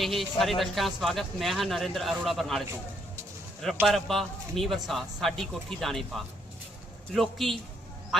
ਸਾਰੇ ਦਰਸ਼ਕਾਂ ਦਾ ਸਵਾਗਤ ਮੈਂ ਹਾਂ ਨਰਿੰਦਰ ਅਰੋੜਾ ਬਰਨਾਲੇ ਤੋਂ ਰੱਬਾ ਰੱਬਾ ਮੀਂਹ ਵਰਸਾ ਸਾਡੀ ਕੋਠੀ ਦਾਣੇ ਪਾ ਲੋਕੀ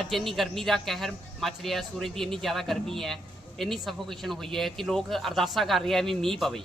ਅੱਜ ਇੰਨੀ ਗਰਮੀ ਦਾ ਕਹਿਰ ਮਚ ਰਿਹਾ ਸੂਰਜ ਦੀ ਇੰਨੀ ਜ਼ਿਆਦਾ ਗਰਮੀ ਹੈ ਇੰਨੀ ਸਫੋਕੇਸ਼ਨ ਹੋਈ ਹੈ ਕਿ ਲੋਕ ਅਰਦਾਸਾਂ ਕਰ ਰਹੇ ਆ ਵੀ ਮੀਂਹ ਪਵੇ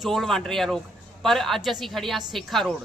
ਚੋਲ ਵੰਡ ਰਹੇ ਆ ਲੋਕ ਪਰ ਅੱਜ ਅਸੀਂ ਖੜੇ ਆ ਸੇਖਾ ਰੋਡ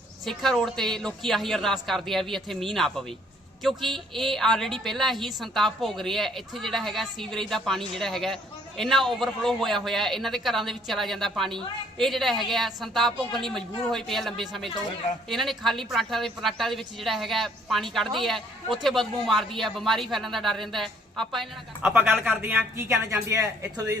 ਸੇਖਾ ਰੋਡ ਤੇ ਲੋਕੀ ਆਹੀ ਅਰਦਾਸ ਕਰਦੇ ਆ ਵੀ ਇੱਥੇ ਮੀਂਹ ਨਾ ਪਵੇ ਕਿਉਂਕਿ ਇਹ ਆਲਰੇਡੀ ਪਹਿਲਾਂ ਹੀ ਸੰਤਾਪ ਭੋਗ ਰਿਹਾ ਹੈ ਇੱਥੇ ਜਿਹੜਾ ਹੈਗਾ ਸੀਵਰੇਜ ਦਾ ਪਾਣੀ ਜਿਹੜਾ ਹੈਗਾ ਇੰਨਾ ਓਵਰਫਲੋ ਹੋਇਆ ਹੋਇਆ ਇਹਨਾਂ ਦੇ ਘਰਾਂ ਦੇ ਵਿੱਚ ਚਲਾ ਜਾਂਦਾ ਪਾਣੀ। ਇਹ ਜਿਹੜਾ ਹੈਗਾ ਸੰਤਾਪ ਭੋਗਣ ਲਈ ਮਜਬੂਰ ਹੋਏ ਪਏ ਆ ਲੰਬੇ ਸਮੇਂ ਤੋਂ। ਇਹਨਾਂ ਨੇ ਖਾਲੀ ਪਲਾਟਾਂ ਦੇ ਪਲਾਟਾਂ ਦੇ ਵਿੱਚ ਜਿਹੜਾ ਹੈਗਾ ਪਾਣੀ ਕੱਢਦੇ ਆ ਉੱਥੇ ਬਦਬੂ ਮਾਰਦੀ ਹੈ ਬਿਮਾਰੀ ਫੈਲਣ ਦਾ ਡਰ ਰਹਿੰਦਾ ਆਪਾਂ ਇਹਨਾਂ ਨਾਲ ਆਪਾਂ ਗੱਲ ਕਰਦੇ ਹਾਂ ਕੀ ਕਹਿਣਾ ਚਾਹੁੰਦੇ ਆ ਇੱਥੋਂ ਦੇ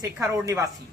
ਸੇਖਾ ਰੋਡ ਨਿਵਾਸੀ?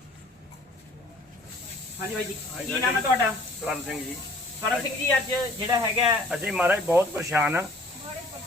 ਹਾਂਜੀ ਬਾਈ ਜੀ ਕੀ ਨਾਮ ਹੈ ਤੁਹਾਡਾ? ਸਵਰਨ ਸਿੰਘ ਜੀ। ਸਵਰਨ ਸਿੰਘ ਜੀ ਅੱਜ ਜਿਹੜਾ ਹੈਗਾ ਅਸੀਂ ਮਹਾਰਾਜ ਬਹੁਤ ਪਰੇਸ਼ਾਨ ਆ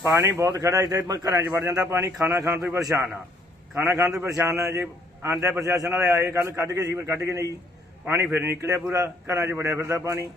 ਪਾਣੀ ਬਹੁਤ ਖੜਾ ਇੱਥੇ ਘਰਾਂ 'ਚ ਵੜ ਜਾਂਦਾ ਪਾਣੀ ਖਾਣਾ ਖਾਣ ਤੋਂ ਪਰੇਸ਼ਾਨ ਆ ਖਾਣਾ ਖਾਣ ਤੋਂ ਪਰੇਸ਼ਾਨ ਆ ਜੇ ਆਂਦੇ ਪ੍ਰਸ਼ਾਸਨ ਵਾਲੇ ਆਏ ਕੱਲ ਕੱਢ ਕੇ ਸੀਵਰ ਕੱਢ ਕੇ ਨਹੀਂ। ਪਾਣੀ ਫਿਰ ਨਿਕਲਿਆ ਪੂਰਾ ਘਰਾਂ 'ਚ ਵੜਿਆ ਫਿਰਦਾ ਪਾਣੀ।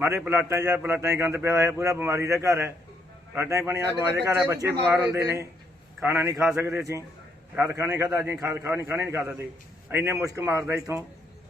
ਮਾਰੇ ਪਲਾਟਾਂ 'ਚ ਪਲਾਟਾਂ 'ਚ ਗੰਦ ਪਿਆ ਹੋਇਆ ਪੂਰਾ ਬਿਮਾਰੀ ਦਾ ਘਰ ਹੈ। ਪਲਾਟਾਂ 'ਚ ਪਾਣੀ ਆ ਬਿਮਾਰੀ ਦਾ ਘਰ ਹੈ ਬੱਚੇ ਬਿਮਾਰ ਹੁੰਦੇ ਨੇ। ਖਾਣਾ ਨਹੀਂ ਖਾ ਸਕਦੇ ਅਸੀਂ। ਰਾਤ ਖਾਣੇ ਖਾਦਾ ਜੀ ਖਾ ਖਾ ਨਹੀਂ ਖਾਣੇ ਨਹੀਂ ਖਾ ਸਕਦੇ। ਇੰਨੇ ਮੁਸ਼ਕ ਮਾਰਦਾ ਇੱਥੋਂ।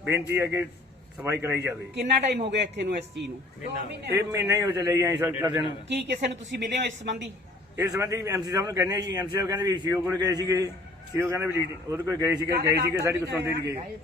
ਬੇਨਤੀ ਹੈ ਕਿ ਸਫ਼ਾਈ ਕਰਾਈ ਜਾਵੇ। ਕਿੰਨਾ ਟਾਈਮ ਹੋ ਗਿਆ ਇੱਥੇ ਨੂੰ ਇਸ ਚੀਜ਼ ਨੂੰ? ਇਹ ਮਹੀਨੇ ਹੀ ਹੋ ਚਲੇ ਜੀ ਐਂ ਸੜਕਾਂ ਦਿਨ ਕੀ ਕਿਸੇ ਨੂੰ ਤੁਸੀਂ ਮਿਲੇ ਹੋ ਇਸ ਸੰਬੰਧੀ? ਇਸ ਸੰਬੰਧੀ ਐਮਸੀ ਸਾਹਿਬ ਨੂੰ ਕਹਿੰਦੇ ਆ ਜੀ ਐਮਸੀ ਸਾਹਿਬ ਕਹਿੰਦੇ ਵੀ ਸੀਓ ਕੋਲ ਗਏ ਸੀਗੇ। ਸੀਓ ਕਹਿੰਦੇ ਵੀ ਡੀ- ਉਹਦੇ ਕੋਲ ਗਏ ਸੀਗੇ ਗਏ ਸੀਗੇ ਸਾਡੀ ਕੋਈ ਸੁਣਦੇ ਨਹੀਂ ਗਏ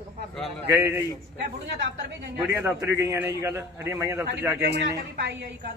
ਗਏ ਨੇ ਜੀ ਬੁੜੀਆਂ ਦਫ਼ਤਰ ਵੀ ਗਈਆਂ ਬੁੜੀਆਂ ਦਫ਼ਤਰ ਵੀ ਗਈਆਂ ਨੇ ਜੀ ਕੱਲ ਸਾਡੀਆਂ ਮਾਈਆਂ ਦਫ਼ਤਰ ਜਾ ਕੇ ਆਈਆਂ ਨੇ। ਵੀ ਪਾਈ ਆਈ ਕੱਲ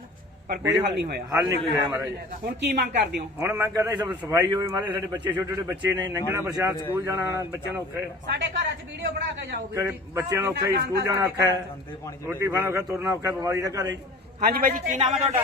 ਪਰ ਕੋਈ ਹੱਲ ਨਹੀਂ ਹੋਇਆ। ਹੱਲ ਨਹੀਂ ਕੋਈ ਹੋਇਆ ਮਹਾਰਾਜ। ਹੁਣ ਕੀ ਮੰਗ ਕਰਦੇ ਹੋ? ਹੁਣ ਮੈਂ ਕਹਿੰਦਾ ਸਭ ਸਫ਼ਾਈ ਹੋਵੇ ਮਾਰੇ ਸਾਡੇ ਬੱਚੇ ਛੋਟੇ ਛੋਟੇ ਬੱਚੇ ਨੇ ਲੰਘਣਾ ਪਰੇਸ਼ਾਨ ਸਕੂਲ ਜਾਣਾ ਆਉਣਾ, ਬੱਚਿਆਂ ਨੂੰ ਔਖਾ ਹੈ। ਸਾਡੇ ਘਰਾਂ 'ਚ ਵੀਡੀਓ ਬਣਾ ਕੇ ਜਾਓਗੇ ਘਰੇ ਬੱਚਿਆਂ ਨੂੰ ਔਖਾ ਹੀ ਸਕੂਲ ਜਾਣਾ ਔਖਾ ਹੈ ਰੋਟੀ ਖਾਣਾ ਔਖਾ ਤੁਰਨਾ ਔਖਾ ਬਿਮਾਰੀ ਦਾ ਘਰ ਹੈ ਜੀ। ਹਾਂਜੀ ਬਾਈ ਜੀ ਕੀ ਨਾਮ ਹੈ ਤੁਹਾਡਾ?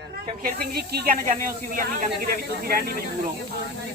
ਸ਼ਮਸ਼ੇਰ ਸਿੰਘ ਜੀ ਕੀ ਕਹਿਣਾ ਚਾਹੁੰਦੇ ਹੋ? ਤੁਸੀਂ ਵੀ ਇੰਨੀ ਗੰਦਗੀ ਦੇ ਵਿੱਚ ਤੁਸੀਂ ਰਹਿਣ ਲਈ ਮਜਬੂਰ ਹੋ।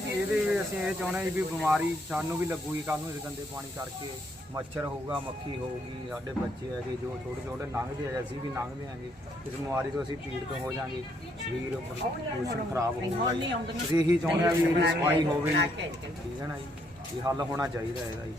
ਇਹਦੇ ਵੀ ਅਸੀਂ ਇਹ ਚਾਹੁੰਦੇ ਹਾਂ ਵੀ ਬਿਮਾਰੀ ਸਾਨੂੰ ਵੀ ਲੱਗੂਗੀ ਕੱਲ ਨੂੰ ਇਸ ਗੰਦੇ ਪਾਣੀ ਕਰਕੇ ਮੱਛਰ ਹੋਊਗਾ ਮੱਖੀ ਹੋਊਗੀ ਸਾਡੇ ਬੱਚੇ ਹੈਗੇ ਜੋ ਛੋਟੇ ਛੋਟੇ ਲੰਘਦੇ ਹੈਗੇ ਅਸੀਂ ਵੀ ਲੰਘਦੇ ਹੈਗੇ ਇਸ ਬਿਮਾਰੀ ਤੋਂ ਅਸੀਂ ਪੀੜਤ ਹੋ ਜਾਾਂਗੇ ਸਰੀਰ ਪੋਸ਼ਣ ਖਰਾਬ ਹੋਊਗਾ ਜੀ। ਅਸੀਂ ਇਹੀ ਚਾਹੁੰਦੇ ਹਾਂ ਵੀ ਇਹਦੀ ਸਫ਼ਾਈ ਹੋਵੇ। ਠੀਕ ਹੈ ਨਾ ਜੀ। ਇਹ ਹੱਲ ਹੋਣਾ ਚਾਹੀਦਾ ਇਹਦਾ ਜੀ।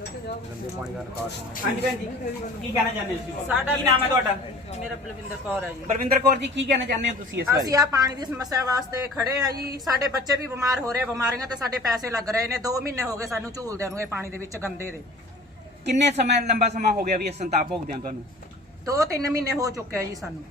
ਗੰਦੇ ਪਾਣੀ ਦਾ ਨਿਕਾਸ ਹਾਂਜੀ ਭੈਣ ਜੀ ਕੀ ਕਹਿਣਾ ਚਾਹੁੰਦੇ ਹੋ ਤੁਸੀਂ? ਸਾਡਾ ਕੀ ਨਾਮ ਹੈ ਤੁਹਾਡਾ? ਮੇਰਾ ਬਲਵਿੰਦਰ ਕੌਰ ਹੈ ਜੀ। ਬਰਵਿੰਦਰ ਕੌਰ ਜੀ ਕੀ ਕਹਿਣਾ ਚਾਹੁੰਦੇ ਹੋ ਤੁਸੀਂ ਇਸ ਅਸੀਂ ਬਾਰੇ? ਆ ਪਾਣੀ ਦੀ ਸਮੱਸਿਆ ਵਾਸਤੇ ਖੜੇ ਆ ਜੀ। ਸਾਡੇ ਬੱਚੇ ਵੀ ਬਿਮਾਰ ਹੋ ਰਹੇ ਆ ਬਿਮਾਰੀਆਂ ਤੇ ਸਾਡੇ ਪੈਸੇ ਲੱਗ ਰਹੇ ਨੇ। 2 ਮਹੀਨੇ ਹੋ ਗਏ ਸਾਨੂੰ ਝੂਲਦਿਆਂ ਨੂੰ ਇਹ ਪਾਣੀ ਦੇ ਵਿੱਚ ਗੰਦੇ ਦੇ। ਕਿੰਨੇ ਸਮਾਂ ਲੰਬਾ ਸਮਾਂ ਹੋ ਗਿਆ ਵੀ ਇਹ ਸੰਤਾਪ ਭੋਗਦਿਆਂ ਤੁਹਾਨੂੰ? 2-3 ਮਹੀਨੇ ਹੋ ਚੁੱਕਿਆ ਜੀ ਸਾਨੂੰ।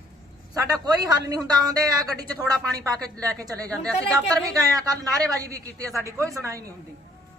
ਸਾਡਾ ਕੋਈ ਹੱਲ ਨਹੀਂ ਹੁੰਦਾ। ਆਉਂਦੇ ਆ ਗੱਡੀ 'ਚ ਥੋੜਾ ਪਾਣੀ ਪਾ ਕੇ ਲੈ ਕੇ ਚਲੇ ਜਾਂਦੇ ਆ। ਅਸੀਂ ਦਫ਼ਤਰ ਵੀ ਗਏ ਆ। ਕੱਲ ਨਾਰੇਬਾਜ਼ੀ ਵੀ ਕੀਤੀ ਆ। ਸਾਡੀ ਕੋਈ ਸੁਣਾਈ ਨਹੀਂ ਹੁੰਦੀ।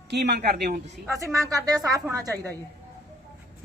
ਕੀ ਮੰਗ ਕਰਦੇ ਹੋ ਹੁਣ ਤੁਸੀਂ? ਅਸੀਂ ਮੰਗ ਕਰਦੇ ਆ ਸਾਫ਼ ਹੋਣਾ ਚਾਹੀਦਾ ਜੀ।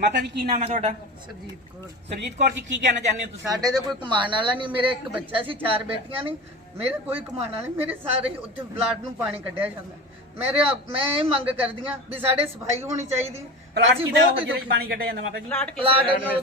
ਮਾਤਾ ਜੀ ਕੀ ਨਾਮ ਹੈ ਤੁਹਾਡਾ? ਸਰਜੀਤ ਕੌਰ। ਸਰਜੀਤ ਕੌਰ ਜੀ ਕੀ ਕਹਿਣਾ ਚਾਹੁੰਦੇ ਹੋ ਤੁਸੀਂ? ਸਾਡੇ ਤੇ ਕੋਈ ਕਮਾਉਣ ਵਾਲਾ ਨਹੀਂ ਮੇਰੇ ਇੱਕ ਬੱਚਾ ਸੀ ਚਾਰ ਬੇਟੀਆਂ ਨੇ। ਮੇਰੇ ਕੋਈ ਕਮਾਉਣ ਵਾਲਾ ਨਹੀਂ ਮੇਰੇ ਸਾਰੇ ਉੱਥੇ ਬਲਾਡ ਨੂੰ ਪਾਣੀ ਕੱਢਿਆ ਜਾਂਦਾ। ਮੇਰੇ ਮੈਂ ਇਹ ਮੰਗ ਕਰਦੀ ਹਾਂ ਵੀ ਸਾਡੇ ਸਫ਼ਾਈ ਹੋਣੀ ਚਾਹੀਦੀ। ਪਲਾਟ ਕਿਹਦਾ ਜਿਹਦੇ ਵਿੱਚ ਪਾਣੀ ਕੱਢਿਆ ਜਾਂਦਾ ਮਾਤਾ ਜੀ? ਪਲਾਟ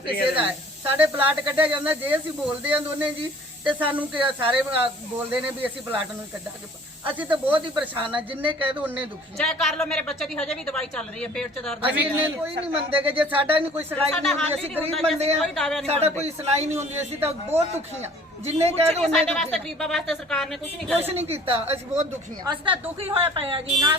ਕਿਸੇ ਦਾ ਹੈ। ਸਾਡੇ ਪਲਾਟ ਕੱਢਿਆ ਜਾਂਦਾ ਜੇ ਅਸੀਂ ਬੋਲਦੇ ਹਾਂ ਦੋਨੇ ਜੀ ਤੇ ਸਾਨੂੰ ਕਿ ਸਾਰੇ ਬਲਾ- ਬੋਲਦੇ ਨੇ ਵੀ ਅਸੀਂ ਪਲਾਟ ਨੂੰ ਕੱਢਾਂਗੇ। ਅਸੀਂ ਤਾਂ ਬਹੁਤ ਹੀ ਪਰੇਸ਼ਾਨ ਆ ਜਿੰਨੇ ਕਹਿ ਦੋ ਉਨੇ ਦੁਖੀ ਚੈੱਕ ਕਰ ਲਓ ਮੇਰੇ ਬੱਚੇ ਦੀ ਹਜੇ ਵੀ ਦਵਾਈ ਚੱਲ ਰਹੀ ਹੈ ਪੇਟ 'ਚ ਦਰਦ ਅਸੀਂ ਇੰਨੇ ਕੋਈ ਨਹੀਂ ਮੰਨਦੇ ਕਿ ਜੇ ਸਾਡਾ ਨਹੀਂ ਕੋਈ ਸੁਣਾਈ ਨਹੀਂ ਹੁੰਦੀ ਅਸੀਂ ਗਰੀਬ ਬੰਦੇ ਆ ਸਾਡਾ। ਕੋਈ ਸੁਣਾਈ ਨਹੀਂ ਹੁੰਦੀ ਅਸੀਂ ਤਾਂ ਬਹੁਤ ਦੁਖੀ ਆ ਜਿੰਨੇ ਕਹਿ ਦੋ ਉਨੇ ਸਾਡੇ ਵਾਸਤੇ ਦੁਖੀ ਗਰੀਬਾਂ ਵਾਸਤੇ ਸਰਕਾਰ ਨੇ ਕੁਝ ਨਹੀਂ ਕੁਛ ਕਰਿਆ ਨਹੀਂ ਕੀਤਾ ਅਸੀਂ ਬਹੁਤ ਦੁਖੀ ਆ ਅਸੀਂ ਤਾਂ ਦੁਖੀ ਹੋਏ ਪਏ ਆ ਜੀ ਨਾ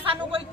ਸਾਨੂੰ ਕੋਈ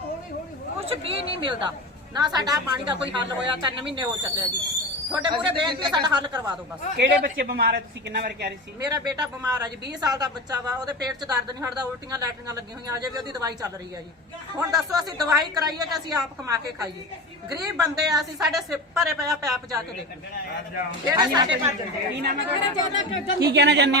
ਕੁਝ ਵੀ ਨਹੀਂ ਮਿਲਦਾ। ਨਾ ਸਾਡਾ ਪਾਣੀ ਦਾ ਕੋਈ ਹੱਲ ਹੋਇਆ ਤਿੰਨ ਮਹੀਨੇ ਹੋ ਚੱਲੇ ਆ ਜੀ। ਤੁਹਾਡੇ ਮੂਰੇ ਬੇਨਤੀ ਹੈ, ਸਾਡਾ ਹੱਲ ਕਰਵਾ ਦਿਓ ਬਸ। ਕਿਹੜੇ ਬੱਚੇ ਬਿਮਾਰ ਹੈ ਤੁਸੀਂ ਕਿੰਨਾ ਵਾਰ ਕਹਿ ਰਹੇ ਸੀ? ਮੇਰਾ ਬੇਟਾ ਬਿਮਾਰ ਆ ਜੀ 20 ਸਾਲ ਦਾ ਬੱਚਾ ਵਾ ਉਹਦੇ ਪੇਟ 'ਚ ਦਰਦ ਨਹੀਂ ਹਟਦਾ ਉਲਟੀਆਂ ਲੈਟਰੀਆਂ ਲੱਗੀਆਂ ਹੋਈਆਂ ਅਜੇ ਵੀ ਉਹਦੀ ਦਵਾਈ ਚੱਲ ਰਹੀ ਆ ਜੀ। ਹੁਣ ਦੱਸੋ ਅਸੀਂ ਦਵਾਈ ਕਰਾਈਏ ਕਿ ਅਸੀਂ ਆਪ ਕਮਾ ਕੇ ਖਾਈਏ? ਗਰੀਬ ਬੰਦੇ ਆ ਅਸੀਂ ਸਾਡੇ ਸਿਰ ਭਰੇ ਪਿਆ ਪੈਪ ਜਾ ਕੇ ਦੇਖ। ਜਿਹੜੇ ਸਾਡੇ ਪਰ ਕੀ ਨਾਮ ਹੈ ਤੁਹਾਡਾ? ਕੀ ਕਹਿਣਾ ਚਾਹੁੰਦੇ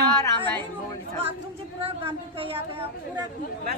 ਹੋ? ਬਾਥਰੂਮ 'ਚ ਪੂਰਾ ਗੰਦ ਪਿਆ ਪਿਆ ਪੂਰਾ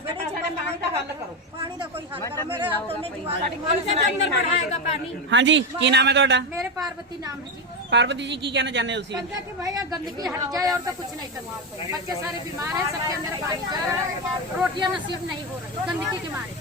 ਸਾਡੇ ਪਾਣੀ ਦਾ ਹੱਲ ਕਰੋ ਪਾਣੀ ਦਾ ਕੋਈ ਹੱਲ ਕਰੋ ਮੇਰੇ ਹੱਥੋਂ ਨੇ ਜਵਾਨ ਪਾਣੀ से अंदर बढ़ाएगा पानी ਹਾਂਜੀ ਕੀ ਨਾਮ ਹੈ ਤੁਹਾਡਾ मेरे पार्वती नाम है जी ਪਾਰਵਤੀ ਜੀ ਕੀ ਕਹਿਣਾ ਚਾਹੁੰਦੇ ਹੋ ਤੁਸੀਂ कहता कि भैया गंदगी हट जाए और तो कुछ नहीं करना बच्चे सारे बीमार हैं सबके अंदर पानी जा रहा है रोटियां नसीब नहीं हो रही गंदगी के मारे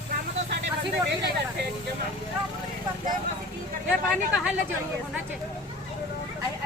ਅਸੀਂ ਰੋਟੀ ਨਹੀਂ ਖਾ ये पानी का हल जरूर होना चाहिए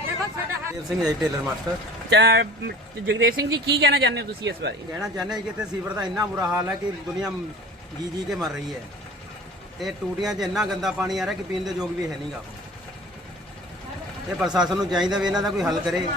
देखो छोटा हाथ ਦੇਵ ਸਿੰਘ ਚਾ- ਜਗਦੇਵ ਸਿੰਘ ਜੀ ਕੀ ਕਹਿਣਾ ਚਾਹੁੰਦੇ ਹੋ ਤੁਸੀਂ ਇਸ ਬਾਰੇ? ਕਹਿਣਾ ਚਾਹੁੰਦੇ ਹਾਂ ਕਿ ਇੱਥੇ ਸੀਵਰ ਦਾ ਇੰਨਾ ਬੁਰਾ ਹਾਲ ਹੈ ਕਿ ਦੁਨੀਆ ਜੀ ਜੀ ਕੇ ਮਰ ਰਹੀ ਹੈ। ਤੇ ਟੂਟੀਆਂ 'ਚ ਇੰਨਾ ਗੰਦਾ ਪਾਣੀ ਆ ਰਿਹਾ ਕਿ ਪੀਣ ਦੇ ਯੋਗ ਵੀ ਹੈ ਨਹੀਂਗਾ ਇਹ ਪ੍ਰਸ਼ਾਸਨ ਨੂੰ ਚਾਹੀਦਾ ਵੀ ਇਹਨਾਂ ਦਾ ਕੋਈ ਹੱਲ ਕਰੇ।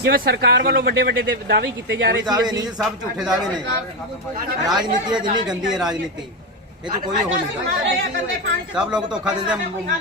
ਜਿਵੇਂ ਸਰਕਾਰ ਵੱਲੋਂ ਵੱਡੇ ਵੱਡੇ ਦੇ ਦਾਅਵੇ ਕੀਤੇ ਜਾ ਰਹੇ ਦਾਅਵੇ ਸੀ ਨਹੀਂ ਸਭ ਝੂਠੇ ਦਾਅਵੇ ਨੇ। ਰਾਜਨੀਤੀ ਹੈ ਜਿੰਨੀ ਗੰਦੀ ਹੈ ਰਾਜਨੀਤੀ। ਇਹ 'ਚ ਕੋਈ ਉਹ ਨਹੀਂ। ਸਭ ਲੋਕ ਧੋਖਾ ਦਿੰਦੇ ਆ,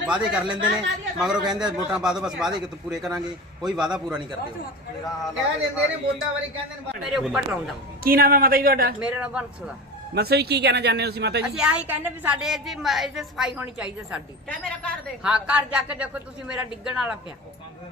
ਵਾਅਦੇ ਕਰ ਲੈਂਦੇ ਨੇ। ਮਗਰੋਂ ਕਹਿੰਦੇ ਆ, ਵੋਟਾਂ ਪਾ ਦਿਓ ਬਸ ਵਾਅਦੇ ਕਿ ਪੂਰੇ ਕਰਾਂਗੇ। ਕੋਈ ਵਾਅਦਾ ਪੂਰਾ ਨਹੀਂ ਕਰਦੇ ਉਹ। ਕਹਿ ਦਿੰਦੇ ਨੇ ਵੋਟਾਂ ਵਾਰੀ ਕਹਿੰਦੇ ਨੇ ਮੇਰੇ ਉੱਪਰ ਲਾਉਂਦਾ। ਕੀ ਨਾਮ ਹੈ ਮਾਤਾ ਜੀ ਤੁਹਾਡਾ? ਮੇਰੇ ਨਾਲ ਬੰਸਲਾ ਮਸੋ ਜੀ ਕੀ ਕਹਿਣਾ ਚਾਹੁੰਦੇ ਹੋ ਤੁਸੀਂ ਮਾਤਾ ਜੀ? ਅਸੀਂ ਆਹੀ ਕਹਿੰਦੇ ਵੀ ਸਾਡੇ ਇੱਥੇ ਮ- ਸਫ਼ਾਈ ਹੋਣੀ ਚਾਹੀਦੀ ਹੈ ਸਾਡੀ। ਤੇ ਮੇਰੇ ਘਰ ਦੇ। ਹਾਂ ਘਰ ਜਾ ਕੇ ਦੇਖੋ ਤੁਸੀਂ ਮੇਰਾ ਡਿੱਗਣ ਵਾਲਾ ਪਿਆ।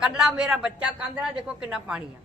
ਕੱਲਾ ਮੇਰਾ ਬੱਚਾ ਕੰਧਰਾ ਦੇਖੋ ਕਿੰਨਾ ਪਾਣੀ ਆ।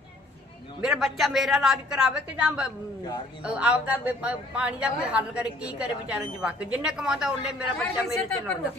ਮੇਰਾ ਬੱਚਾ ਮੇਰਾ ਇਲਾਜ ਕਰਾਵੇ ਕਿ ਜਾਂ ਬ- ਅਮ, ਆਪਦਾ ਬ- ਪ- ਪਾਣੀ ਦਾ ਕੋਈ ਹੱਲ ਕਰੇ ਕੀ ਕਰੇ ਵਿਚਾਰੇ ਜਵਾਕ ਜਿੰਨੇ ਕਮਾਉਂਦਾ ਉਹਨੇ ਮੇਰਾ ਬੱਚਾ ਮੇਰੇ ਤੇ ਲਾਉਂਦਾ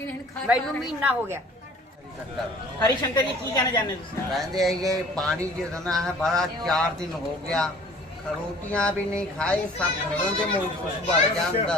ਮੈਨੂੰ ਮਹੀਨਾ ਹੋ ਗਿਆ ਹਰੀ ਸ਼ੰਕਰ ਜੀ ਕੀ ਕਹਿਣਾ ਚਾਹੁੰਦੇ ਹੋ ਤੁਸੀਂ कहते हैं ये पानी जितना है बड़ा चार दिन हो गया रोटियां भी नहीं खाई सब खाते मुंह कुछ बढ़ जाता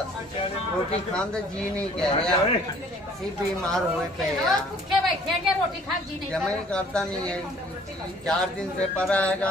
रोटी खाते जी नहीं कह रहा सिर्फ बीमार हुए पे हैं। भूखे बैठे हैं रोटी खा जी नहीं जमा ही करता नहीं है चार दिन से पड़ा हैगा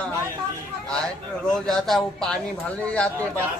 आए तो रोज आता है वो पानी भर ले जाते बस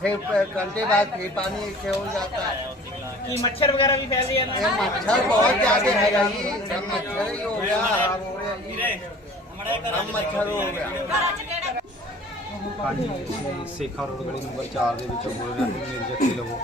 फिर घंटे बाद फिर पानी से हो जाता है ਕੀ ਮੱਛਰ ਵਗੈਰਾ ਵੀ ਫੈਲ ਰਹੇ ये मच्छर बहुत ज्यादा हैगा जी सब मच्छर ही हो गया हम हो गया जी हम मच्छर हो गया ਹਾਂਜੀ ਅਸੀਂ ਸੇਖਾ ਰੋਡ ਗਲੀ ਨੰਬਰ 4 ਦੇ ਵਿੱਚੋਂ ਬੋਲ ਰਹੇ ਹਾਂ ਮੇਰੇ ਜੱਤੀ ਲਵੋ।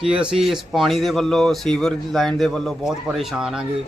ਕਿ ਅਸੀਂ ਇਸ ਪਾਣੀ ਦੇ ਵੱਲੋਂ, ਸੀਵਰ ਲਾਈਨ ਦੇ ਵੱਲੋਂ ਬਹੁਤ ਪਰੇਸ਼ਾਨ ਆਂਗੇ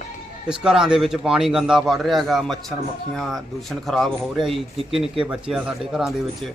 ਇਸ ਘਰਾਂ ਦੇ ਵਿੱਚ ਪਾਣੀ ਗੰਦਾ ਪੜ ਰਿਹਾ ਹੈਗਾ, ਮੱਛਰ ਮੱਖੀਆਂ ਦੂਸ਼ਣ ਖਰਾਬ ਹੋ ਰਿਹਾ ਜੀ, ਨਿੱਕੇ ਨਿੱਕੇ ਬੱਚੇ ਆ ਸਾਡੇ ਘਰਾਂ ਦੇ ਵਿੱਚ।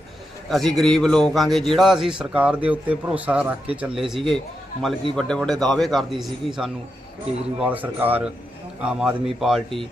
ਅਸੀਂ ਗਰੀਬ ਲੋਕ ਆਂਗੇ ਜਿਹੜਾ ਅਸੀਂ ਸਰਕਾਰ ਦੇ ਉੱਤੇ ਭਰੋਸਾ ਰੱਖ ਕੇ ਚੱਲੇ ਸੀਗੇ, ਮਤਲਬ ਕਿ ਵੱਡੇ ਵੱਡੇ ਦਾਅਵੇ ਕਰਦੀ ਸੀਗੀ ਸਾਨੂੰ, ਕੇਜਰੀਵਾਲ ਸਰਕਾਰ, ਆਮ ਆਦਮੀ ਪਾਰਟੀ,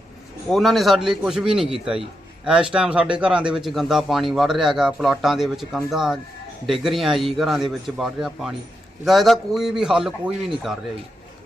ਉਹਨਾਂ ਨੇ ਸਾਡੇ ਲਈ ਕੁਝ ਵੀ ਨਹੀਂ ਕੀਤਾ ਜੀ। ਇਸ ਟਾਈਮ ਸਾਡੇ ਘਰਾਂ ਦੇ ਵਿੱਚ ਗੰਦਾ ਪਾਣੀ ਵੜ ਰਿਹਾ ਹੈਗਾ, ਪਲਾਟਾਂ ਦੇ ਵਿੱਚ ਕੰਧਾਂ ਡਿੱਗ ਰਹੀਆਂ ਜੀ, ਘਰਾਂ ਦੇ ਵਿੱਚ ਵੜ ਰਿਹਾ ਪਾਣੀ। ਇਹਦਾ ਇਹਦਾ ਕੋਈ ਵੀ ਹੱਲ ਕੋਈ ਵੀ ਨਹੀਂ ਕਰ ਰਿਹਾ ਜੀ।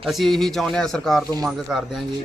ਅਸੀਂ ਇਹੀ ਚਾਹੁੰਦੇ ਹਾਂ, ਸਰਕਾਰ ਤੋਂ ਮੰਗ ਕਰਦੇ ਹਾਂ ਜੀ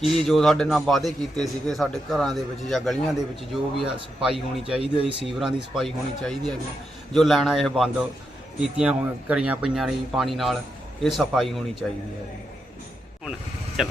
ਕਿ ਜੋ ਸਾਡੇ ਨਾਲ ਵਾਅਦੇ ਕੀਤੇ ਸੀਗੇ, ਸਾਡੇ ਘਰਾਂ ਦੇ ਵਿੱਚ ਜਾਂ ਗਲੀਆਂ ਦੇ ਵਿੱਚ ਜੋ ਵੀ ਆ ਸਫ਼ਾਈ ਹੋਣੀ ਚਾਹੀਦੀ ਹੈ ਜੀ, ਸੀਵਰਾਂ ਦੀ ਸਫ਼ਾਈ ਹੋਣੀ ਚਾਹੀਦੀ ਹੈਗੀ, ਜੋ ਲੈਣਾ ਇਹ ਬੰਦ ਕੀਤੀਆਂ ਹੋਈਆਂ, ਕਰੀਆਂ ਪਈਆਂ ਨੇ ਜੀ ਪਾਣੀ ਨਾਲ, ਇਹ ਸਫ਼ਾਈ ਹੋਣੀ ਚਾਹੀਦੀ ਹੈ ਜੀ। ਹੁਣ, ਚਲੋ।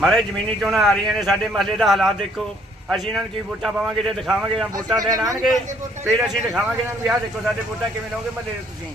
ਮਾਰੇ ਜ਼ਮੀਨੀ ਚੋਣਾਂ ਆ ਰਹੀਆਂ ਨੇ, ਸਾਡੇ ਮਹੱਲੇ ਦਾ ਹਾਲਾਤ ਦੇਖੋ। ਅਸੀਂ ਇਹਨਾਂ ਨੂੰ ਕੀ ਵੋਟਾਂ ਪਾਵਾਂਗੇ ਜੇ ਦਿਖਾਵਾਂਗੇ ਜਾਂ ਵੋਟਾਂ ਦੇਣ ਆਣਗੇ ਫਿਰ ਅਸੀਂ ਦਿਖਾਵਾਂਗੇ ਇਹਨਾਂ ਨੂੰ ਵੀ ਆਹ ਦੇਖੋ ਸਾਡੇ ਵੋਟਾਂ ਕਿਵੇਂ ਲਓਗੇ ਮਹੱਲੇ ਦੇ ਤੁਸੀਂ।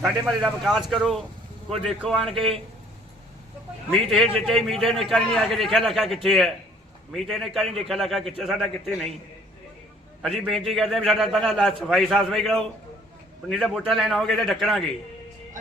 ਸਾਡੇ ਮਹੱਲੇ ਦਾ ਵਿਕਾਸ ਕਰੋ ਕੋਈ ਦੇਖੋ ਆਣ ਕੇ ਮੀਤ ਇਹ ਜਿੱਤੇ ਮੀਤ ਨੇ ਕੱਲ ਨਹੀਂ ਆ ਕੇ ਦੇਖਿਆ ਲੱਗਾ ਕਿੱਥੇ ਹੈ। ਮੀਤ ਨੇ ਕੱਲ ਨਹੀਂ ਦੇਖਿਆ ਲੱਗਾ ਕਿੱਥੇ ਸਾਡਾ ਕਿੱਥੇ ਨਹੀਂ। ਅਸੀਂ ਬੇਨਤੀ ਕਰਦੇ ਹਾਂ ਸਾਡਾ ਪਹਿਲਾਂ ਲਾ- ਸਫ਼ਾਈ ਸਾਫ਼ ਸਫ਼ਾਈ ਕਰਾਓ। ਨਹੀਂ ਤਾਂ ਵੋਟਾਂ ਲੈਣ ਆਓਗੇ ਤਾਂ ਡੱਕਣਾਗੇ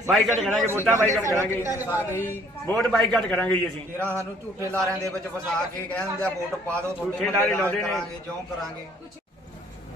ਬਾਈਕਾਟ ਕਰਾਂਗੇ ਵੋਟਾਂ ਬਾਈਕਾਟ ਕਰਾਂਗੇ। ਵੋਟ ਬਾਈਕਾਟ ਕਰਾਂਗੇ ਜੀ ਅਸੀਂ। ਤੇਰਾ ਸਾਨੂੰ ਝੂਠੇ ਲਾਰਿਆਂ ਦੇ ਵਿੱਚ ਫਸਾ ਕੇ ਕਹਿੰਦੇ ਆ ਵੋਟ ਪਾ ਦਿਓ ਤੁਹਾਡੇ ਝੂਠੇ ਲਾਰੇ ਲਾਉਂਦੇ ਨੇ। ਕਰਾਂਗੇ ਜਿਉਂ ਕਰਾਂਗੇ।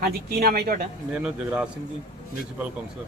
ਹਾਂਜੀ ਕੀ ਨਾਮ ਹੈ ਜੀ ਤੁਹਾਡਾ? ਮੇਰਾ ਨਾਮ ਜਗਰਾਜ ਸਿੰਘ ਜੀ ਮਿਊਨਿਸਪਲ ਕਾਉਂਸਲਰ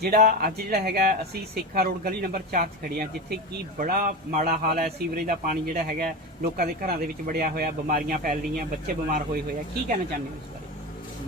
ਜਿਹੜਾ ਅੱਜ ਜਿਹੜਾ ਹੈਗਾ ਅਸੀਂ ਸੇਖਾ ਰੋਡ ਗਲੀ ਨੰਬਰ 4 'ਚ ਖੜੇ ਹਾਂ ਜਿੱਥੇ ਕੀ ਬੜਾ ਮਾੜਾ ਹਾਲ ਹੈ ਸੀਵਰੇਜ ਦਾ ਪਾਣੀ ਜਿਹੜਾ ਹੈਗਾ ਲੋਕਾਂ ਦੇ ਘਰਾਂ ਦੇ ਵਿੱਚ ਵੜਿਆ ਹੋਇਆ ਬਿਮਾਰੀਆਂ ਫੈਲ ਰਹੀਆਂ ਬੱਚੇ ਬਿਮਾਰ ਹੋਏ ਹੋਏ ਆ। ਕੀ ਕਹਿਣਾ ਚਾਹੁੰਦੇ ਹੋ ਇਸ ਬਾਰੇ?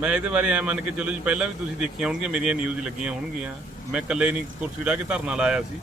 ਮੈਂ ਇਹਦੇ ਬਾਰੇ ਐ ਮੰਨ ਕੇ ਚਲੋ ਜੀ, ਪਹਿਲਾਂ ਵੀ ਤੁਸੀਂ ਦੇਖੀਆਂ ਹੋਣਗੀਆਂ, ਮੇਰੀਆਂ ਨਿਊਜ਼ ਲੱਗੀਆਂ ਹੋਣਗੀਆਂ। ਮੈਂ ਇਕੱਲੇ ਨਹੀਂ, ਕੁਰਸੀ ਢਾ ਕੇ ਧਰਨਾ ਲਾਇਆ ਸੀ।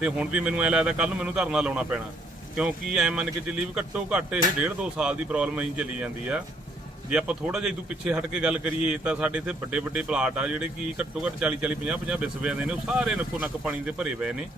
ਤੇ ਹੁਣ ਵੀ ਮੈਨੂੰ ਐ ਲੱਗਦਾ ਕੱਲ ਨੂੰ ਮੈਨੂੰ ਧਰਨਾ ਲਾਉਣਾ ਪੈਣਾ। ਕਿਉਂਕਿ ਐ ਮੰਨ ਕੇ ਚੱਲੀ ਵੀ ਘੱਟੋ ਘੱਟ ਇਹ ਡੇਢ ਦੋ ਸਾਲ ਦੀ ਪ੍ਰੋਬਲਮ ਅਸੀਂ ਚੱਲੀ ਜਾਂਦੀ ਆ। ਜੇ ਆਪਾਂ ਥੋੜਾ ਜਿਹਾ ਇਦੋਂ ਪਿੱਛੇ ਹਟ ਕੇ ਗੱਲ ਕਰੀਏ, ਤਾਂ ਸਾਡੇ ਇੱਥੇ ਵੱਡੇ ਵੱਡੇ ਪਲਾਟ ਆ ਜਿਹੜੇ ਕਿ ਘੱਟੋ ਘੱਟ 40 40 50 50 ਬਿਸਵਿਆਂ ਦੇ ਨੇ, ਉਹ ਸਾਰੇ ਨੱਕੋ ਨੱਕ ਪਾਣੀ ਦੇ ਭਰੇ ਪਏ ਨੇ।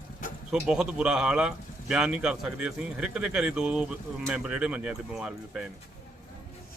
ਸੋ ਬਹੁਤ ਬੁਰਾ ਹਾਲ ਆ, ਬਿਆਨ ਨਹੀਂ ਕਰ ਸਕਦੇ ਅਸੀਂ। ਹਰ ਇੱਕ ਦੇ ਘਰੇ ਦੋ ਦੋ ਮੈਂਬਰ ਜਿਹੜੇ ਮੰਜਿਆਂ ਤੇ ਬਿਮਾਰ ਵੀ ਪਏ ਨੇ।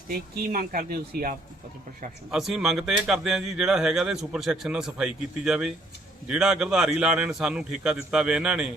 ਤੇ ਕੀ ਮੰਗ ਕਰਦੇ ਹੋ ਤੁਸੀਂ ਆਪ ਪੱਤਰ ਪ੍ਰਸ਼ਾਸਨ ਅਸੀਂ ਮੰਗ ਤਾਂ ਇਹ ਕਰਦੇ ਹਾਂ ਜੀ, ਜਿਹੜਾ ਹੈਗਾ ਤੇ ਸੁਪਰ ਸੈਕਸ਼ਨ ਨਾਲ ਸਫ਼ਾਈ ਕੀਤੀ ਜਾਵੇ। ਜਿਹੜਾ ਗਰਧਾਰੀ ਲਾਣੇ ਨੇ ਸਾਨੂੰ ਠੇਕਾ ਦਿੱਤਾ ਵੇ ਇਹਨਾਂ ਨੇ,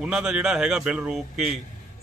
ਉਹਨਾਂ ਦਾ ਜਿਹੜਾ ਹੈਗਾ ਬਿੱਲ ਰੋਕ ਕੇ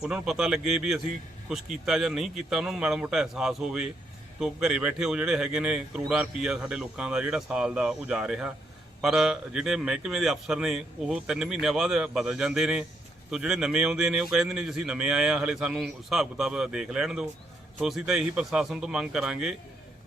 ਉਹਨਾਂ ਨੂੰ ਪਤਾ ਲੱਗੇ ਵੀ ਅਸੀਂ ਕੁਝ ਕੀਤਾ ਜਾਂ ਨਹੀਂ ਕੀਤਾ, ਉਹਨਾਂ ਨੂੰ ਮਾੜਾ ਮੋਟਾ ਅਹਿਸਾਸ ਹੋਵੇ ਤੋਂ ਘਰੇ ਬੈਠੇ ਉਹ ਜਿਹੜੇ ਹੈਗੇ ਨੇ ਕਰੋੜਾਂ ਰੁਪਈਆ ਸਾਡੇ ਲੋਕਾਂ ਦਾ ਜਿਹੜਾ ਸਾਲ ਦਾ ਉਹ ਜਾ ਰਿਹਾ। ਪਰ ਜਿਹੜੇ ਮਹਿਕਮੇ ਦੇ ਅਫਸਰ ਨੇ, ਉਹ 3 ਮਹੀਨਿਆਂ ਬਾਅਦ ਬਦਲ ਜਾਂਦੇ ਨੇ ਤੋਂ ਜਿਹੜੇ ਨਵੇਂ ਆਉਂਦੇ ਨੇ, ਉਹ ਕਹਿੰਦੇ ਨੇ ਜੀ, ਅਸੀਂ ਨਵੇਂ ਆਏ ਆ ਹਲੇ ਸਾਨੂੰ ਹਿਸਾਬ ਕਿਤਾਬ ਦੇਖ ਲੈਣ ਦਿਓ। ਸੋ ਅਸੀਂ ਤਾਂ ਇਹੀ ਪ੍ਰਸ਼ਾਸਨ ਤੋਂ ਮੰਗ ਕਰਾਂਗੇ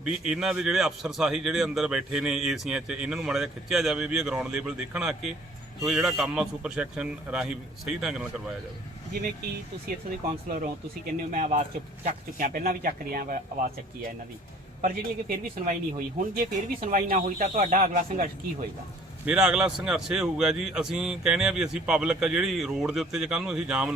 ਵੀ ਇਹਨਾਂ ਦੇ ਜਿਹੜੇ ਅਫਸਰ ਸਾਹੀ ਜਿਹੜੇ ਅੰਦਰ ਬੈਠੇ ਨੇ ਏਸੀਆਂ 'ਚ ਇਹਨਾਂ ਨੂੰ ਮਾੜਾ ਜਿਹਾ ਖਿੱਚਿਆ ਜਾਵੇ ਵੀ ਇਹ ਗਰਾਊਂਡ ਲੈਵਲ ਦੇਖਣ ਆ ਕੇ ਸੋ ਇਹ ਜਿਹੜਾ ਕੰਮ ਆ ਸੁਪਰ ਸੈਕਸ਼ਨ ਰਾਹੀਂ ਸਹੀ ਢੰਗ ਨਾਲ ਕਰਵਾਇਆ ਜਾਵੇ। ਜਿਵੇਂ ਕਿ ਤੁਸੀਂ ਇੱਥੋਂ ਦੇ ਕਾਉਂਸਲਰ ਹੋ ਤੁਸੀਂ ਕਹਿੰਦੇ ਹੋ ਮੈਂ ਆਵਾਜ਼ ਚੁੱਕ ਚੱਕ ਚੁੱਕਿਆ ਪਹਿਲਾਂ ਵੀ ਚੱਕ ਰਿਹਾ ਆਵਾਜ਼ ਚੱਕੀ ਹੈ ਇਹਨਾਂ ਦੀ। ਪਰ ਜਿਹੜੀ ਹੈ ਕਿ ਫਿਰ ਵੀ ਸੁਣਵਾਈ ਨਹੀਂ ਹੋਈ। ਹੁਣ ਜੇ ਫਿਰ ਵੀ ਸੁਣਵਾਈ ਨਾ ਹੋਈ ਤਾਂ ਤੁਹਾਡਾ ਅਗਲਾ ਸੰਘਰਸ਼ ਕੀ ਹੋਏਗਾ? ਮੇਰਾ ਅਗਲਾ ਸੰਘਰਸ਼ ਇਹ ਹੋਊਗਾ ਜੀ ਅਸੀਂ ਕਹਿੰਦੇ ਆ ਵੀ ਅਸੀਂ ਪਬਲਿਕ ਜਿਹੜੀ ਰੋਡ ਦੇ ਉੱਤੇ ਜੇ ਕੱਲ ਨੂੰ ਅਸੀਂ ਜਾਮ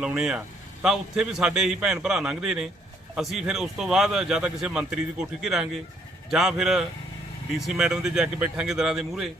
ਲਾਉਣੇ ਆ ਤਾਂ ਉੱਥੇ ਵੀ ਸਾਡੇ ਹੀ ਭੈਣ ਭਰਾ ਲੰਘਦੇ ਨੇ। ਅਸੀਂ ਫਿਰ ਉਸ ਤੋਂ ਬਾਅਦ ਜਾਂ ਤਾਂ ਕਿਸੇ ਮੰਤਰੀ ਦੀ ਕੋਠੀ ਘਿਰਾਂਗੇ ਜਾਂ ਫਿਰ ਡੀਸੀ ਮੈਡਮ ਦੇ ਜਾ ਕੇ ਬੈਠਾਂਗੇ ਦਰਾਂ ਦੇ ਮੂਹਰੇ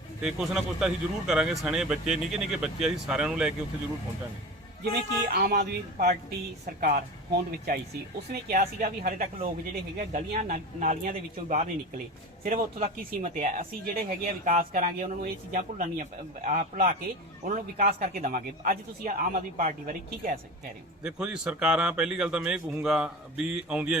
ਤੇ ਕੁਛ ਨਾ ਕੁਛ ਤਾਂ ਅਸੀਂ ਜ਼ਰੂਰ ਕਰਾਂਗੇ ਸਣੇ ਬੱਚੇ ਨਿੱਕੇ ਨਿੱਕੇ ਬੱਚੇ ਅਸੀਂ ਸਾਰਿਆਂ ਨੂੰ ਲੈ ਕੇ ਉੱਥੇ ਜ਼ਰੂਰ ਪਹੁੰਚਾਂਗੇ। ਜਿਵੇਂ ਕਿ ਆਮ ਆਦਮੀ ਪਾਰਟੀ ਸਰਕਾਰ ਹੋਂਦ ਵਿੱਚ ਆਈ ਸੀ ਉਸਨੇ ਕਿਹਾ ਸੀਗਾ ਵੀ ਹਾਲੇ ਤੱਕ ਲੋਕ ਜਿਹੜੇ ਹੈਗੇ ਆ, ਗਲੀਆਂ ਨਾ- ਨਾਲੀਆਂ ਦੇ ਵਿੱਚੋਂ ਬਾਹਰ ਨਹੀਂ ਨਿਕਲੇ। ਸਿਰਫ ਉੱਥੋਂ ਤੱਕ ਹੀ ਸੀਮਤ ਹੈ। ਅਸੀਂ ਜਿਹੜੇ ਹੈਗੇ ਆ ਵਿਕਾਸ ਕਰਾਂਗੇ ਉਹਨਾਂ ਨੂੰ ਇਹ ਚੀਜ਼ਾਂ ਭੁੱਲਣੀਆਂ ਪ- ਆ ਭੁਲਾ ਕੇ ਉਹਨਾਂ ਨੂੰ ਵਿਕਾਸ ਕਰਕੇ ਦੇਵਾਂਗੇ। ਅੱਜ ਤੁਸੀਂ ਆਮ ਆਦਮੀ ਪਾਰਟੀ ਬਾਰੇ ਕੀ ਕਹਿ ਸਕ ਕਹਿ ਰਹੇ ਹੋ? ਦੇਖੋ ਜੀ ਸਰਕਾਰਾਂ ਪਹਿਲੀ ਗੱਲ ਤਾਂ ਮੈਂ ਇਹ ਕਹੂੰਗਾ ਵੀ ਆਉਂਦੀਆਂ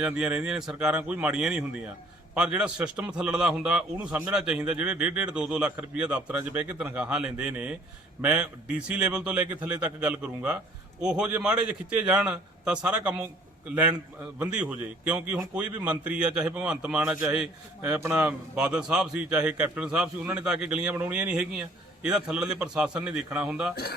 ਜਾਂਦੀਆਂ ਰਹਿੰਦੀਆਂ ਨੇ ਸਰਕਾਰਾਂ ਕੋਈ ਮਾੜੀਆਂ ਨਹੀਂ ਹੁੰਦੀਆਂ। ਪਰ ਜਿਹੜਾ ਸਿਸਟਮ ਥੱਲੜਦਾ ਹੁੰਦਾ, ਉਹਨੂੰ ਸਮਝਣਾ ਚਾਹੀਦਾ, ਜਿਹੜੇ 1.5 2-2 ਲੱਖ ਰੁਪਈਆ ਦਫ਼ਤਰਾਂ 'ਚ ਬਹਿ ਕੇ ਤਨਖਾਹਾਂ ਲੈਂਦੇ ਨੇ, ਮੈਂ ਡੀਸੀ ਲੈਵਲ ਤੋਂ ਲੈ ਕੇ ਥੱਲੇ ਤੱਕ ਗੱਲ ਕਰੂੰਗਾ, ਉਹੋ ਜੇ ਮਾੜੇ ਜੇ ਖਿੱਚੇ ਜਾਣ, ਤਾਂ ਸਾਰਾ ਕੰਮ ਲੈਣ ਬੰਦੀ ਹੋ ਜਾਏ। ਕਿਉਂਕਿ ਹੁਣ ਕੋਈ ਵੀ ਮੰਤਰੀ ਆ, ਚਾਹੇ ਭਗਵੰਤ ਮਾਨ ਆ, ਚਾਹੇ ਆਪਣਾ ਬਾਦਲ ਸਾਹਿਬ ਸੀ, ਚਾਹੇ ਕੈਪਟਨ ਸਾਹਿਬ ਸੀ, ਉਹਨਾਂ ਨੇ ਤਾਂ ਆ ਕੇ ਗਲੀਆਂ ਬਣਾਉਣੀਆਂ ਨਹੀਂ ਹੈਗੀਆਂ। ਇਹਦਾ ਥੱਲੜੇ ਪ੍ਰਸ਼ਾਸਨ ਨੇ ਦੇਖਣਾ ਹੁੰਦਾ।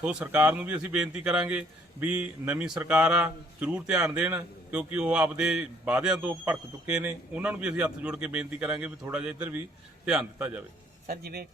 ਸੋ ਸਰਕਾਰ ਨੂੰ ਵੀ ਅਸੀਂ ਬੇਨਤੀ ਕਰਾਂਗੇ ਵੀ ਨਵੀਂ ਸਰਕਾਰ ਆ ਜ਼ਰੂਰ ਧਿਆਨ ਦੇਣ ਕਿਉਂਕਿ ਉਹ ਆਪਦੇ ਵਾਅਦਿਆਂ ਤੋਂ ਭੜਕ ਚੁੱਕੇ ਨੇ। ਉਹਨਾਂ ਨੂੰ ਵੀ ਅਸੀਂ ਹੱਥ ਜੋੜ ਕੇ ਬੇਨਤੀ ਕਰਾਂਗੇ ਵੀ ਥੋੜਾ ਜਿਹਾ ਇੱਧਰ ਵੀ ਧਿਆਨ ਦਿੱਤਾ ਜਾਵੇ। ਸਰ ਜਿਵੇਂ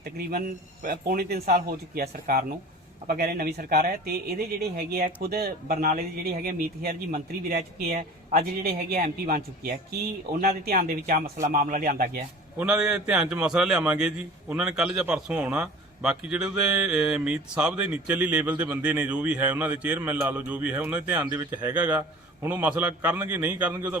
ਤਕਰੀਬਨ ਪੌਣੇ 3 ਸਾਲ ਹੋ ਚੁੱਕੀ ਹੈ ਸਰਕਾਰ ਨੂੰ। ਆਪਾਂ ਕਹਿ ਰਹੇ ਨਵੀਂ ਸਰਕਾਰ ਹੈ ਤੇ ਇਹਦੇ ਜਿਹੜੇ ਹੈਗੇ ਆ ਖੁਦ ਬਰਨਾਲੇ ਦੇ ਜਿਹੜੇ ਹੈਗੇ ਮੀਤ ਹੇਅਰ ਜੀ ਮੰਤਰੀ ਵੀ ਰਹਿ ਚੁੱਕੇ ਆ। ਅੱਜ ਜਿਹੜੇ ਹੈਗੇ ਐਮਪੀ ਬਣ ਚੁੱਕੇ ਆ। ਕੀ ਉਹਨਾਂ ਦੇ ਧਿਆਨ ਦੇ ਵਿੱਚ ਆ ਮਸਲਾ ਮਾਮਲਾ ਲਿਆਂਦਾ ਗਿਆ? ਉਹਨਾਂ ਦੇ ਧਿਆਨ 'ਚ ਮਸਲਾ ਲਿਆਵਾਂਗੇ ਜੀ। ਉਹਨਾਂ ਨੇ ਕੱਲ ਜਾਂ ਪਰਸੋਂ ਆਉਣਾ। ਬਾਕੀ ਜਿਹੜੇ ਉਹਦੇ ਮੀਤ ਸਾਹਿਬ ਦੇ ਨੀਚੇਲੀ ਲੈਵਲ ਦੇ ਬੰਦੇ ਨੇ ਜੋ ਵੀ ਹੈ, ਉਹਨਾਂ ਦੇ ਚੇਅਰਮੈਨ ਲਾ ਲਓ, ਜੋ ਵੀ ਹੈ, ਉਹਨਾਂ ਦੇ ਧਿਆਨ ਦੇ ਵਿੱਚ ਹੈਗਾਗਾ। ਹੁਣ ਉਹ ਮਸਲਾ ਕਰਨਗੇ, ਨਹੀਂ ਕਰਨਗੇ, ਉਹ ਤਾਂ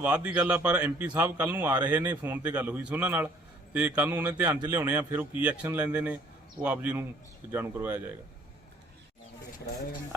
ਬਾਅਦ ਦੀ ਗੱਲ ਆ, ਪਰ ਐਮਪੀ ਸਾਹਿਬ ਕੱਲ ਨੂੰ ਆ ਰਹੇ ਨੇ ਫੋਨ ਤੇ ਗੱਲ ਹੋਈ ਸੀ ਉਹਨਾਂ ਨਾਲ, ਤੇ ਕੱਲ ਨੂੰ ਉਹਨੇ ਧਿਆਨ 'ਚ ਲਿਆਉਣੇ ਆ, ਫਿਰ ਉਹ ਕੀ ਐਕਸ਼ਨ ਲੈਂਦੇ ਨੇ, ਉਹ ਆਪ ਜੀ ਨੂੰ ਜਾਣੂ ਕਰਵਾਇਆ ਜਾਏਗਾ।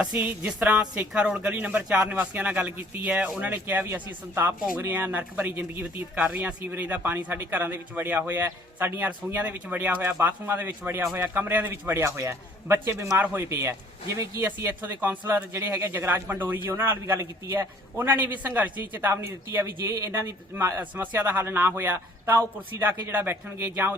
ਅਸੀਂ ਜਿਸ ਤਰ੍ਹਾਂ ਸੇਖਾ ਰੋਡ ਗਲੀ ਨੰਬਰ 4 ਨਿਵਾਸੀਆਂ ਨਾਲ ਗੱਲ ਕੀਤੀ ਹੈ, ਉਹਨਾਂ ਨੇ ਕਿਹਾ ਵੀ ਅਸੀਂ ਸੰਤਾਪ ਭੋਗ ਰਹੇ ਹਾਂ ਨਰਕ ਭਰੀ ਜ਼ਿੰਦਗੀ ਬਤੀਤ ਕਰ ਰਹੇ ਹਾਂ। ਸੀਵਰੇਜ ਦਾ ਪਾਣੀ ਸਾਡੇ ਘਰਾਂ ਦੇ ਵਿੱਚ ਵੜਿਆ ਹੋਇਆ ਹੈ, ਸਾਡੀਆਂ ਰਸੋਈਆਂ ਦੇ ਵਿੱਚ ਵੜਿਆ ਹੋਇਆ, ਬਾਥਰੂਮਾਂ ਦੇ ਵਿੱਚ ਵੜਿਆ ਹੋਇਆ, ਕਮਰਿਆਂ ਦੇ ਵਿੱਚ ਵੜਿਆ ਹੋਇਆ ਬੱਚੇ ਬਿਮਾਰ ਹੋਏ ਪਏ ਹੈ। ਜਿਵੇਂ ਕਿ ਅਸੀਂ ਇੱਥੋਂ ਦੇ ਕਾਉਂਸਲਰ ਜਿਹੜੇ ਹੈਗੇ ਜਗਰਾਜ ਪੰਡੋਰੀ ਜੀ, ਉਹਨਾਂ ਨਾਲ ਵੀ ਗੱਲ ਕੀਤੀ ਹੈ। ਉਹਨਾਂ ਨੇ ਵੀ ਸੰਘਰਸ਼ ਦੀ ਚੇਤਾਵਨੀ ਦਿੱਤੀ ਹੈ ਵੀ ਜੇ ਇਹਨਾਂ ਦੀ ਮ- ਸਮੱਸਿਆ ਦਾ ਹੱਲ ਨਾ ਹੋਇਆ, ਤਾਂ ਉਹ ਕੁਰਸੀ ਡਾ ਕੇ ਜਿਹੜਾ ਬੈਠਣਗੇ ਜਾਂ ਉਹ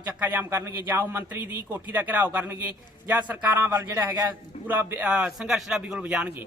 ਚੱਕਾ ਜਾਮ ਕਰਨਗੇ ਜਾਂ ਉਹ ਮੰਤਰੀ ਦੀ ਕੋਠੀ ਦਾ ਘਿਰਾਓ ਕਰਨਗੇ ਜਾਂ ਸਰਕਾਰਾਂ ਵੱਲ ਜਿਹੜਾ ਹੈਗਾ ਪੂਰਾ ਸੰਘਰਸ਼ ਦਾ ਬਿਗੁਲ ਵਜਾਣਗੇ।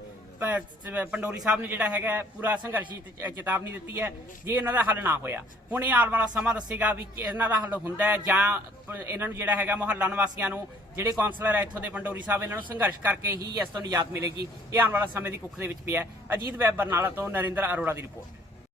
ਪੰਡੋਰੀ ਸਾਹਿਬ ਨੇ ਜਿਹੜਾ ਹੈਗਾ ਪੂਰਾ ਸੰਘਰਸ਼ੀ ਚੇਤਾਵਨੀ ਦਿੱਤੀ ਹੈ, ਜੇ ਇਹਨਾਂ ਦਾ ਹੱਲ ਨਾ ਹੋਇਆ। ਹੁਣ ਇਹ ਆਉਣ ਵਾਲਾ ਸਮਾਂ ਦੱਸੇਗਾ ਵੀ ਇਹਨਾਂ ਦਾ ਹੱਲ ਹੁੰਦਾ ਹੈ ਜਾਂ ਇਹਨਾਂ ਨੂੰ ਜਿਹੜਾ ਹੈਗਾ ਮੁਹੱਲਾ ਨਿਵਾਸੀਆਂ ਨੂੰ ਜਿਹੜੇ ਕਾਉਂਸਲਰ ਹੈ ਇੱਥੋਂ ਦੇ ਪੰਡੋਰੀ ਸਾਹਿਬ, ਇਹਨਾਂ ਨੂੰ ਸੰਘਰਸ਼ ਕਰਕੇ ਹੀ ਇਸ ਤੋਂ ਨਿਜਾਤ ਮਿਲੇਗੀ। ਇਹ ਆਉਣ ਵਾਲਾ ਸਮੇਂ ਦੀ ਕੁੱਖ ਦੇ ਵਿੱਚ ਪਿਆ ਅਜੀਤ ਵੈਬ ਬਰਨਾਲਾ ਤੋਂ ਨਰਿੰਦਰ ਅਰੋੜਾ ਦੀ ਰਿਪੋਰਟ।